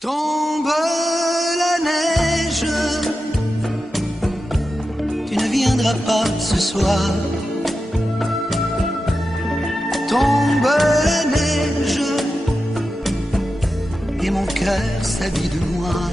Tombe la neige, tu ne viendras pas ce soir. Tombe la neige, et mon cœur s'habille de noir.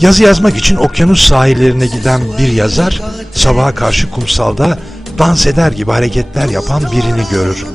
Yazı yazmak için okyanus sahillerine giden bir yazar sabaha karşı kumsalda dans eder gibi hareketler yapan birini görür.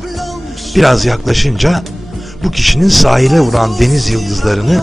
Biraz yaklaşınca bu kişinin sahile vuran deniz yıldızlarını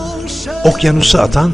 okyanusa atan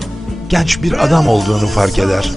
genç bir adam olduğunu fark eder.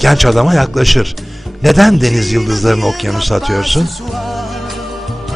Genç adama yaklaşır. Neden deniz yıldızlarını okyanusa atıyorsun?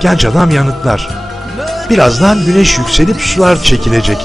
Genç adam yanıtlar. Birazdan güneş yükselip sular çekilecek.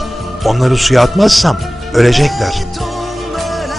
Onları suya atmazsam ölecekler.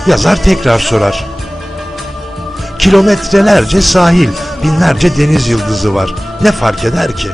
Yazar tekrar sorar. Kilometrelerce sahil, binlerce deniz yıldızı var. Ne fark eder ki?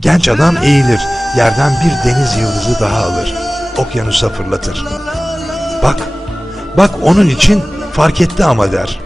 Genç adam eğilir, yerden bir deniz yıldızı daha alır. Okyanusa fırlatır. Bak, bak onun için fark etti ama der.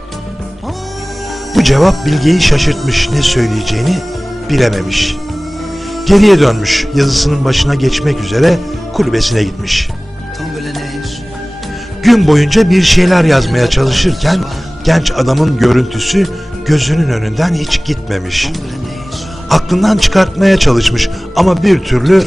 Bu cevap Bilge'yi şaşırtmış, ne söyleyeceğini bilememiş. Geriye dönmüş, yazısının başına geçmek üzere kulübesine gitmiş. Gün boyunca bir şeyler yazmaya çalışırken genç adamın görüntüsü gözünün önünden hiç gitmemiş. Aklından çıkartmaya çalışmış ama bir türlü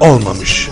olmamış.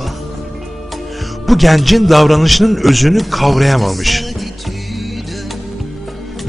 Bu gencin davranışının özünü kavrayamamış.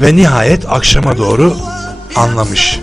Ve nihayet akşama doğru anlamış.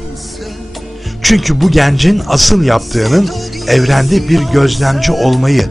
Çünkü bu gencin asıl yaptığının evrende bir gözlemci olmayı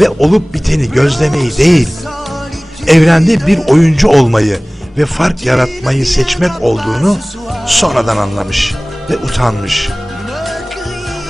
ve olup biteni gözlemeyi değil, evrende bir oyuncu olmayı ve fark yaratmayı seçmek olduğunu sonradan anlamış ve utanmış.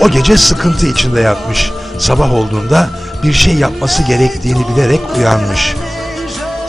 O gece sıkıntı içinde yatmış. Sabah olduğunda bir şey yapması gerektiğini bilerek uyanmış.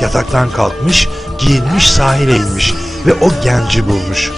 Yataktan kalkmış, giyinmiş sahile inmiş ve o genci bulmuş.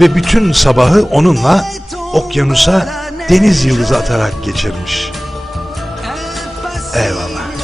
Ve bütün sabahı onunla okyanusa deniz yıldızı atarak geçirmiş. Eyvallah.